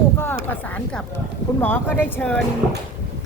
รู่ก็ประสานกับคุณหมอก็ได้เชิญ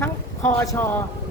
ทั้งพอช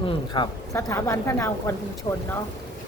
อืมครับ สถาบันพระนาวกรชุมชนเนาะ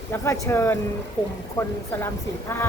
แล้วก็เชิญกลุ่มคนสลัมสีผ้า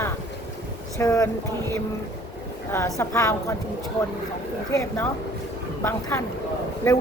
เชิญทีมเอ่อสภาองค์กรชุมชนของกรุงเทพเนาะบางท่าน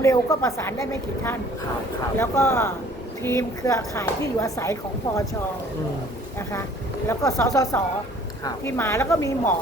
เร็วๆ ก็ประสานได้ไม่กี่ท่าน ครับครับแล้วก็ทีมเครือข่ายที่อยู่อาศัยของพอชอืมนะคะ แล้วก็สสส ครับ ที่มาแล้วก็มีหมอ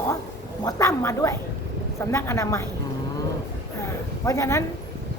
หมอตั้มมาด้วยสำนักอนามัย อืมอ่า เพราะฉะนั้น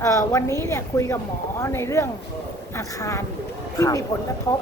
เอ่อวันนี้เนี่ยคุยกับหมอในเรื่องอาคารที่มีผลกระทบ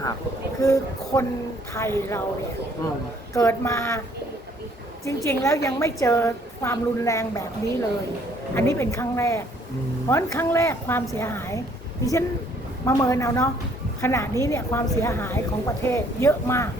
ครับคือคนไทยเราเนี่ยอืมเกิดมาจริง ๆ แล้วยังไม่เจอความรุนแรงแบบนี้เลย อันนี้เป็นครั้งแรกอืมเพราะฉะนั้นครั้งแรกความเสียหายดิฉันมาเมินเอาเนาะขณะนี้เนี่ยความเสียหายของประเทศเยอะมาก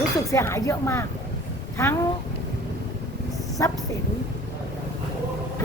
รู้สึกเสียหายเยอะมาก ทั้งทรัพย์สิน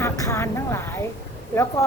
อาคารทั้งหลาย แล้วก็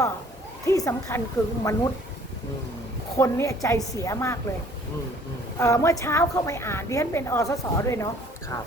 ที่สำคัญคือมนุษย์อืมคนเนี่ยใจเสียมากเลยอืมอืมเอ่อเมื่อเช้าเข้าไปอ่านดิฉันเป็นอสสด้วยเนาะครับ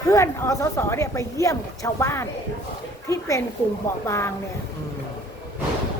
เพื่อนอสสเนี่ยไปเยี่ยมชาวบ้าน ที่เป็นกลุ่มเบาะบางเนี่ยอืม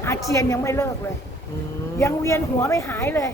อาเจียนยังไม่เลิกเลยอืมยังเวียนหัวไม่หายเลย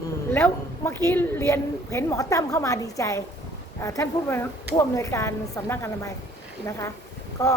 อืมแล้วเมื่อกี้เรียนเห็นหมอตั้มเข้ามาดีใจเอ่อท่านผู้บริผู้อำนวยการสำนักอนามัยนะคะ ก็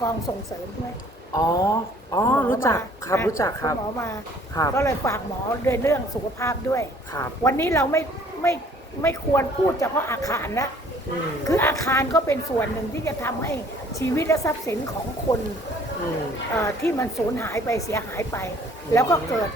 กองส่งเสริมใช่ไหมอ๋อ อ๋อหมอรู้จักมาครับอะรู้จักครับณหมอมาครับก็เลยฝากหมอด้วยเรื่องสุขภาพด้วย ครับ วันนี้เราไม่ไม่ไม่ควรพูดเฉพาะอาคารนะอืมคืออาคารก็เป็นส่วนหนึ่งที่จะทำให้ชีวิตและทรัพย์สินของคนอืมเอ่อที่มันสูญหายไปเสียหายไป แล้วก็เกิด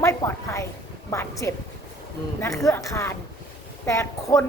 ไม่ปลอดภัยบาดเจ็บอืมนะคืออาคาร แต่คน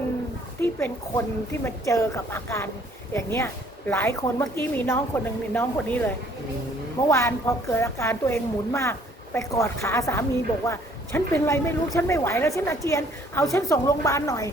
ที่เป็นคนที่มาเจอกับอาการอย่างเนี้ย หลายคนเมื่อกี้มีน้องคนหนึ่งมีน้องคนนี้เลยอืมเมื่อวานพอเกิดอาการตัวเองหมุนมาก ไปกอดขาสามีบอกว่า ฉันเป็นอะไรไม่รู้ฉันไม่ไหวแล้วฉันอาเจียน เอาฉันส่งโรงพยาบาลหน่อย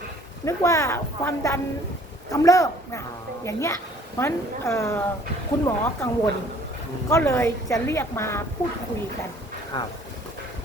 นึกว่าความดันกำเริบนะอย่างเงี้ยเพราะฉะนั้นเอ่อคุณหมอกังวล ก็เลยจะเรียกมาพูดคุยกันครับ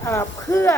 เอ่อเพื่อ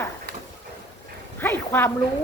ให้ความรู้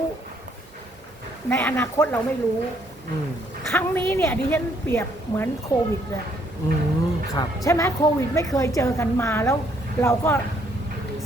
ในอนาคตเราไม่รู้ อืม ครั้งนี้เนี่ยดิฉันเปรียบเหมือนโควิดเลยอืมครับ ใช่ไหมโควิดไม่เคยเจอกันมาแล้วเราก็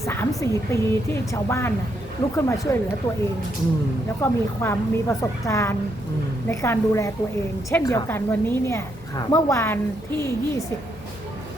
สามสี่ปีที่ชาวบ้านน่ะลุกขึ้นมาช่วยเหลือตัวเอง อืม แล้วก็มีความมีประสบการณ์อืม ในการดูแลตัวเอง เช่นเดียวกันวันนี้เนี่ยครับ เมื่อวานที่ยี่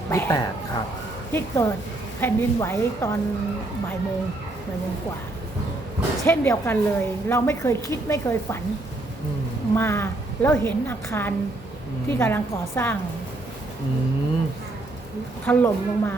แป28 ดครับ ที่เกิดแผ่นดินไหวตอนบ่ายโมงบ่ายโมงกว่า เช่นเดียวกันเลย เราไม่เคยคิดไม่เคยฝันอืม มา แล้วเห็นอาคารอืมที่กำลังก่อสร้างอืมถล่มลงมา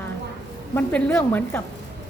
มันเป็นเรื่องเหมือนกับ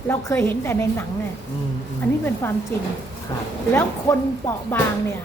เราเคยเห็นแต่ในหนังไงอืมมอันนี้เป็นความจริง ครับแล้วคนเปราะบางเนี่ย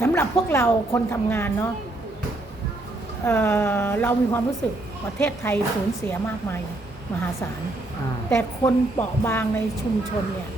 สำหรับพวกเราคนทำงานเนาะเอ่อเรามีความรู้สึกประเทศไทยสูญเสียมากมายมหาศาล อ่าแต่คนเปราะบางในชุมชนเนี่ย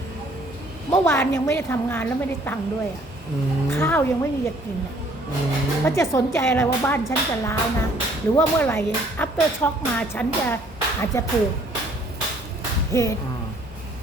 เมื่อวานยังไม่ได้ทำงานแล้วไม่ได้ตังค์ด้วยอะ อืมข้าวยังไม่มีจะกินอะอืมก็จะสนใจอะไรว่าบ้านฉันจะล้าวนะ หรือว่าเมื่อไหร่ after shock มาฉันจะอาจจะถูกเหตุอ่า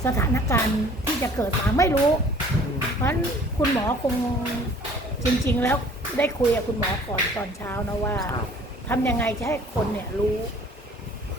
สถานการณ์ที่จะเกิดมาไม่รู้อืมเพราะฉะนั้นคุณหมอคงจริง ๆ แล้วได้คุยกับคุณหมอก่อนตอนเช้านะว่าครับทำยังไงจะให้คนเนี่ยรู้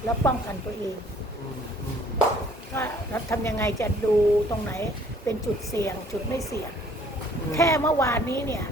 แล้วป้องกันตัวเองอืมอืม ว่าแล้วทำยังไงจะดูตรงไหนเป็นจุดเสี่ยง จุดไม่เสี่ยง แค่เมื่อวานนี้เนี่ย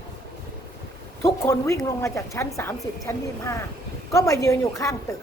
ทุกคนวิ่งลงมาจากชั้น30ชั้น25ก็มายืนอยู่ข้างตึก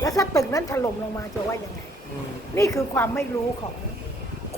แล้วถ้าตึกนั้นถล่มลงมาจะว่ายังไง อืมนี่คือความไม่รู้ของ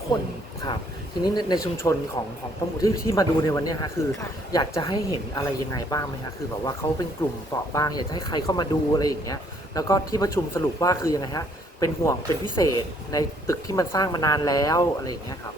คน ครับ ทีนี้ในในชุมชนของของพระหมูที่ที่มาดูในวันเนี้ยฮะคือ ค่ะ อยากจะให้เห็นอะไรยังไงบ้างไหมฮะคือแบบว่าเขาเป็นกลุ่มเปราะบาง อยากจะให้ใครเข้ามาดูอะไรอย่างเงี้ย แล้วก็ที่ประชุมสรุปว่าคือยังไงฮะเป็นห่วงเป็นพิเศษในตึกที่มันสร้างมานานแล้วอะไรอย่างเงี้ยครับ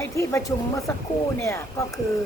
ในที่ประชุมเมื่อสักครู่เนี่ยก็คือ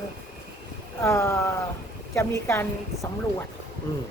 เออจะมีการสำรวจอืม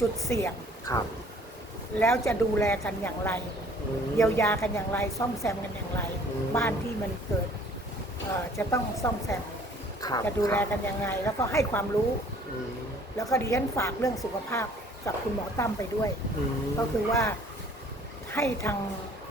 จุดเสี่ยง ครับแล้วจะดูแลกันอย่างไร อืม เยียวยากันอย่างไร ซ่อมแซมกันอย่างไร อืม บ้านที่มันเกิดเอ่อจะต้องซ่อมแซมครับจะดูแลกันยังไง แล้วก็ให้ความรู้ อืมแล้วก็ดิฉันฝากเรื่องสุขภาพกับคุณหมอตั้มไปด้วย อืมก็คือว่าให้ทาง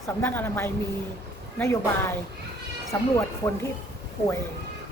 สำนักอนามัยมีนโยบาย สำรวจคนที่ป่วย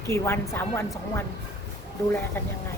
กี่วันสามวันสองวันดูแลกันยังไง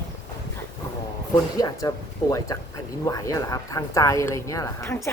ค่ะอ๋อคนที่อาจจะป่วยจากแผ่นดินไหวอะเหรอครับทางใจอะไรเงี้ยเหรอครับทางใจ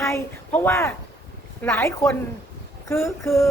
เพราะว่าหลายคนคือคือ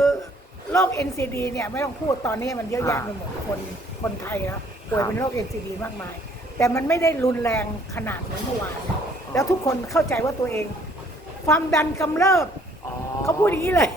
โรค NCD เนี่ยไม่ต้องพูดตอนนี้มันเยอะแยะอ่าไปหมดคนคนไทยแล้วป่วยครับเป็นโรค NCD มากมาย แต่มันไม่ได้รุนแรงขนาดเหมือนเมื่อวานแล้วทุกคนเข้าใจว่าตัวเอง ความดันกำเริบอ๋อเขาพูดอย่างนี้เลย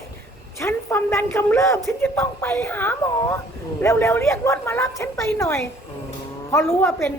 ฉันความดันกำเริบ ฉันจะต้องไปหาหมอ อืม เร็วๆเรียกรถมารับฉันไปหน่อย อืมพอรู้ว่าเป็น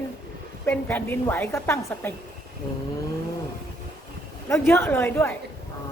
เป็นแผ่นดินไหวก็ตั้งสติอืมแล้วเยอะเลยด้วย อ๋อ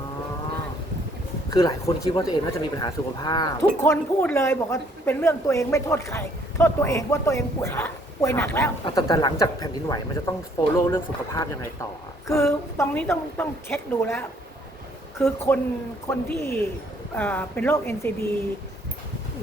คือหลายคนคิดว่าตัวเองน่าจะมีปัญหาสุขภาพ ทุกคนพูดเลยบอกว่าเป็นเรื่องตัวเองไม่โทษใครโทษตัวเองว่าตัวเองป่วยละป่วยหนักแล้วแต่แต่หลังจากแผ่นดินไหวมันจะต้องโฟโล่เรื่องสุขภาพยังไงต่ออะคือตรงนี้ต้องต้องเช็คดูแล้ว คือคนคนที่ เอ่อเป็นโรค NCD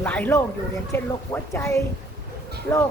หลายโรคอยู่อย่างเช่นโรคหัวใจโรค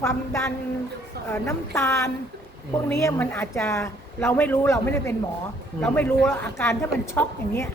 ความดันเอ่อน้ำตาล พวกนี้มันอาจจะเราไม่รู้เราไม่ได้เป็นหมอ เราไม่รู้ว่าอาการถ้ามันช็อกอย่างเงี้ย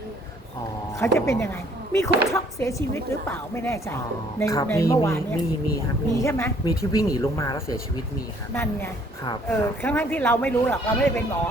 อ๋อเขาจะเป็นยังไง มีคนช็อกเสียชีวิตหรือเปล่าไม่แน่ใจอ๋อในครับในมีเมื่อวานเนี้ยมีมีครับมีใช่ไหมมีที่วิ่งหนีลงมาแล้วเสียชีวิตมีครับนั่นไงครับเออทั้งทั้งๆที่เราไม่รู้หรอกเราไม่ได้เป็นหมอ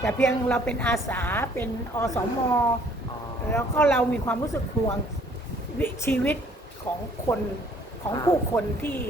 แต่เพียงเราเป็นอาสาเป็นอสมอ๋อ แล้วก็เรามีความรู้สึกห่วงวิชีวิตของคนของอ่าผู้คนที่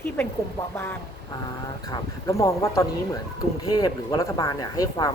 ที่เป็นกลุ่มเปราะบางอ่าครับ แล้วมองว่าตอนนี้เหมือนกรุงเทพหรือว่ารัฐบาลเนี่ยให้ความ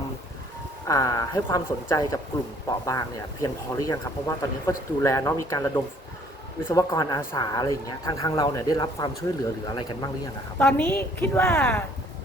อ่าให้ความสนใจกับกลุ่มเปราะบางเนี่ยเพียงพอหรือยังครับ เพราะว่าตอนนี้ก็จะดูแลเนาะมีการระดมวิศวกรอาสาอะไรอย่างเงี้ยทางทางเราเนี่ยได้รับความช่วยเหลือหรืออะไรกันบ้างหรือยังอะครับตอนนี้คิดว่า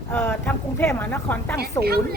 เอ่อทางกรุงเทพมหานครตั้งศูนย์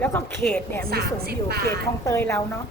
แล้วก็เขตเนี่ยมีศูนย์อยู่30เขตคลองเตยเราเนาะ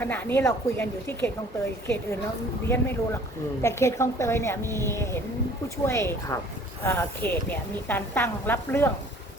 ขณะนี้เราคุยกันอยู่ที่เขตคลองเตย เขตอื่นเราดิฉันไม่รู้หรอก อืมแต่เขตคลองเตยเนี่ยมีเห็นผู้ช่วยครับเอ่อเขตเนี่ยมีการตั้งรับเรื่อง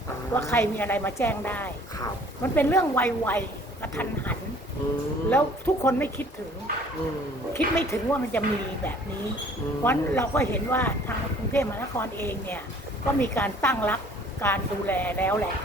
อ่ว่าใครมีอะไรมาแจ้งได้ ครับมันเป็นเรื่องไวๆกระทันหัน อืมแล้วทุกคนไม่คิดถึง อืม คิดไม่ถึงว่ามันจะมีแบบนี้ อืม เพราะฉะนั้นเราก็เห็นว่าทางกรุงเทพมหานครเองเนี่ย ก็มีการตั้งรับการดูแลแล้วแหละ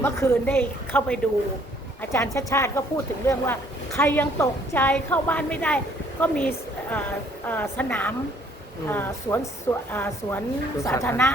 เมื่อคืนได้เข้าไปดูอาจารย์ชาติชาติก็พูดถึงเรื่องว่า ใครยังตกใจเข้าบ้านไม่ได้ ก็มีเอ่อเอ่อสนามอืมเอ่อสวนสวนเอ่อสวนสวนสาสาธาธารรณะณะ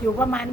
อยู่ประมาณ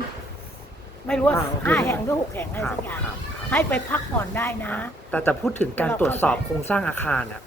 ไม่รู้ว่าอ่าโอเคห้าแห่งหรือหกแห่งอะไรครับสักอย่างครับให้ไปพักผ่อนได้นะ แต่แต่พูดถึงการเราตรวจสอบเข้าใจโครงสร้างอาคารน่ะ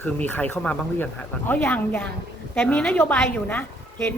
คือมีใครเข้ามาบ้างหรือยังฮะตอนอ๋อนี้ยังยังแต่มีนโยบายอยู่นะ เห็น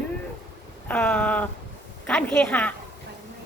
เอ่อการเคหะ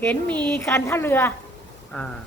เห็นมีการท่าเรืออ่า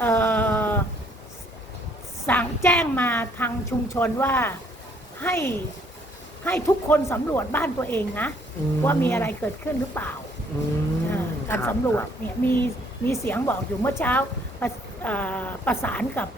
เอ่อ สั่งแจ้งมาทางชุมชนว่าให้ให้ทุกคนสำรวจบ้านตัวเองนะ อืมว่ามีอะไรเกิดขึ้นหรือเปล่าอืมอ่าการคบสำรวจคบเนี่ยมีมีเสียงบอกอยู่เมื่อเช้าประเอ่อประสานกับ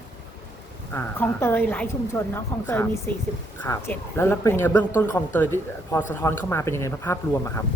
า คลองเตยหลายชุมชนเนาะคลองเตยครับ มี40ครับเจ็ดแล้วแล้วเป็นไงเบื้องต้นคลองเตยที่พอสะท้อนเข้ามาเป็นยังไงภาพรวมอะครับ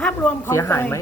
ภาพรวมของเสียเตหายยไหม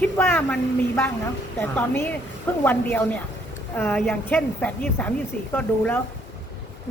คิดว่ามันมีบ้างเนาะแต่อ่า ตอนนี้เพิ่งวันเดียวเนี่ยเอ่ออย่างเช่นแปดยี่สามยี่สี่ก็ดูแล้ว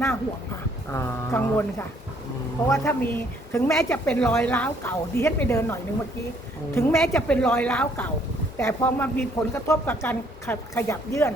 น่าห่วงค่ะ อ่ากังวลค่ะ อืม เพราะว่าถ้ามีถึงแม้จะเป็นรอยร้าวเก่าดิฉันไปเดินหน่อยนึงเมื่อกี้ อืมถึงแม้จะเป็นรอยร้าวเก่า แต่พอมามีผลกระทบกับการขขยับเยื่อน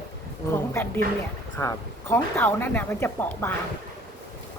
ของแผ่นดินเนี่ย ครับของเก่านั่นน่ะมันจะเปราะบาง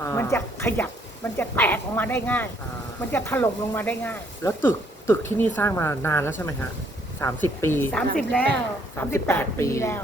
อ่ามันจะขยับ มันจะแตกออกมาได้ง่าย อ่ามันจะถล่มลงมาได้ง่าย แล้วตึกตึกที่นี่สร้างมานานแล้วใช่ไหมฮะสามสิบปี 30 แล้ว 38 ปีแล้ว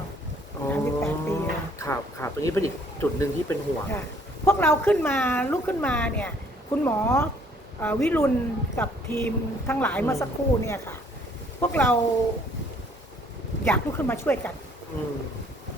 อ๋อ38ปีแล้วครับครับตรงนี้เป็นอีกจุดหนึ่งที่เป็นห่วง ค่ะพวกเราขึ้นมาลุกขึ้นมาเนี่ยคุณหมอเอ่อวิรุณกับทีมทั้งหลายอืมเมื่อสักครู่เนี่ยค่ะ พวกเราอยากลุกขึ้นมาช่วยกัน อืม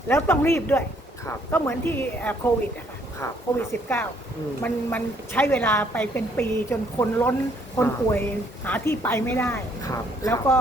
แล้วต้องรีบด้วย ครับก็เหมือนที่เอ่อโควิดอะค่ะครับโควิดอืม -19 มันมันใช้เวลาไปเป็นปีจนคนล้นคนอ่า ป่วยหาที่ไปไม่ได้ ครับ แล้วก็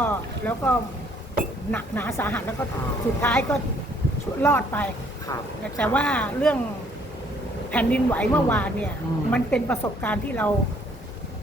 แล้วก็หนักหนาสาหัสแล้วก็อ่า สุดท้ายก็ รอดไป ครับ แต่ว่าเรื่องแผ่นดินไหวเมื่อวานเนี่ย อืม มันเป็นประสบการณ์ที่เรา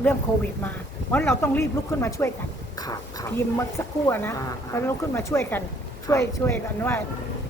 เรื่องโควิดมา เพราะเราต้องรีบลุกขึ้นมาช่วยกัน ครับครับ ทีมเมื่อสักครู่อะนะอ่าเราลุกขึ้นมาช่วยกัน ช่วยช่วยกันว่า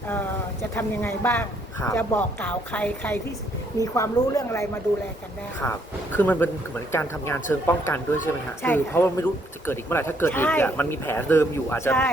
เอ่อจะทำยังไงบ้าง ครับ จะบอกกล่าวใครใครที่มีความรู้เรื่องอะไรมาดูแลกันได้ ครับ คือมันเป็นเหมือนการทำงานเชิงป้องกันด้วยใช่ไหมฮะใช่คือค่ะเพราะว่าไม่รู้จะเกิดอีกเมื่อไหร่ถ้าเกิดอีกใช่อะมันมีแผลเดิมอยู่อาจจะใช่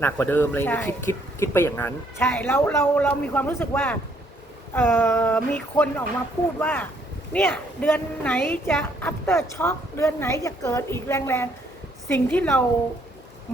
หนักกว่าเดิมอะไรอย่างเงี้ยใช่ คิดคิดคิดไปอย่างนั้น ใช่เราเราเรามีความรู้สึกว่าเอ่อมีคนออกมาพูดว่า เนี่ยเดือนไหนจะ after shock เดือนไหนจะเกิดอีกแรงๆ สิ่งที่เรา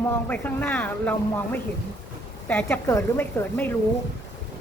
มองไปข้างหน้าเรามองไม่เห็น แต่จะเกิดหรือไม่เกิดไม่รู้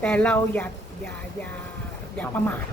แต่เราอย่าอย่าอย่าอย่าประมาท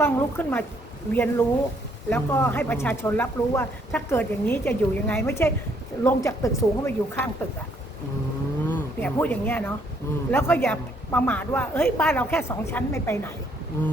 ต้องลุกขึ้นมาเรียนรู้ แล้วก็ให้ประชาชนรับรู้ว่า ถ้าเกิดอย่างนี้จะอยู่ยังไง ไม่ใช่ลงจากตึกสูงเข้าไปอยู่ข้างตึกอะอืม เนี่ยพูดอย่างเงี้ยเนาะอืมแล้วก็อย่าประมาทว่าเอ้ยบ้านเราแค่สองชั้นไม่ไปไหน อื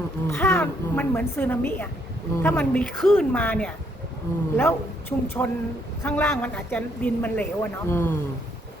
มอืถ้าอืมันเหมือนสึนามิอะอืถ้ามันมีคลื่นมาเนี่ย อืมแล้วชุมชนข้างล่างมันอาจจะดินมันเหลวอะเนาะอืม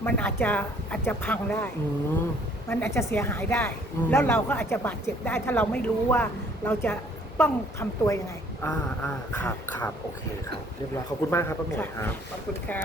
มันอาจจะอาจจะพังได้ อืม มันอาจจะเสียหายได้ อืม แล้วเราก็อาจจะบาดเจ็บได้ ถ้าเราไม่รู้ว่าเราจะต้องทำตัวยังไง อ่าอ่าครับครับโอเคครับ เรียบร้อยขอบคุณมากครับป้าหมวยครับ ขอบคุณค่ะ